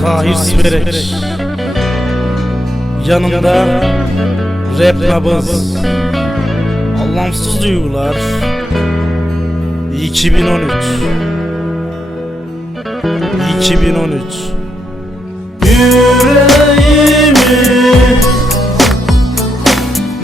Tahir Siverek Yanında Rap Nabız. Anlamsız Duygular. 2013 2013 Yüreğimi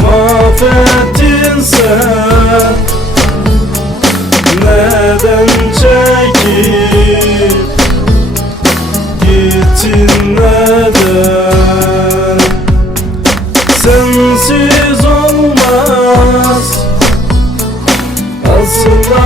mahvettin sen. Neden çekip Sensiz olmaz. Asla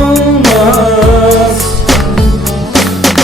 olmaz.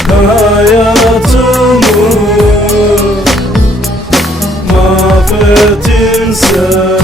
Hayatımı mahvettin sen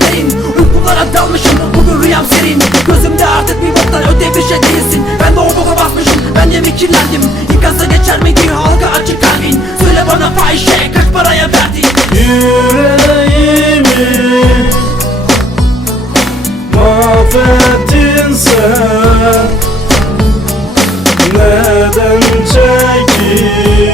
derin Uykulara dalmışım. Bugün rüyam serin. Gözümde artık bir boktan öte bir şey değilsin. Ben de o basmışım. Ben de mi kirlendim. İkazda geçer miydi halka açık kalbin Söyle bana fahişe kaç paraya verdin? Yüreğimi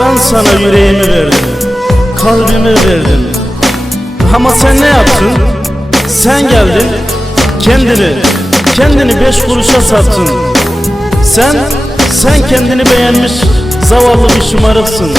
Ben sana yüreğimi verdim Kalbimi verdim. Ama sen ne yaptın? Sen geldin Kendini Kendini beş kuruşa sattın. Sen Sen kendini beğenmiş Zavallı bir şımarıksın.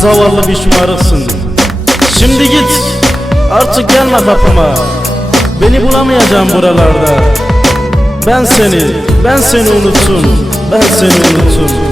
Zavallı bir şımarıksın. Şimdi git Artık gelme kapıma. Beni bulamayacağım buralarda. Ben seni Ben seni unuttum Ben seni unuttum